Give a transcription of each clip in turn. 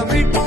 Mamita.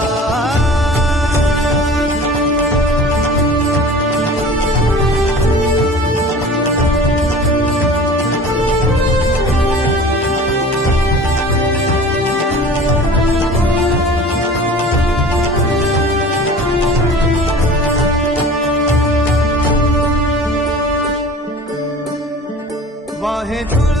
है झूला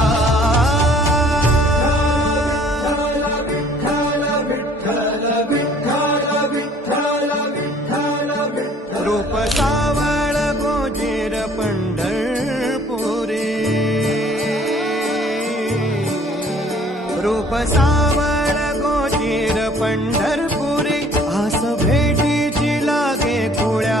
सावळ गोजीर पंढरपुरी आस भेटीची लागे कुळ्या